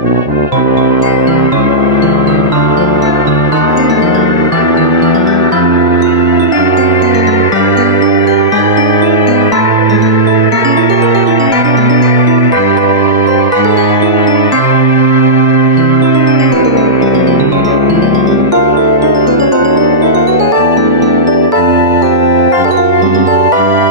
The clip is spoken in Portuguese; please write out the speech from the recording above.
Música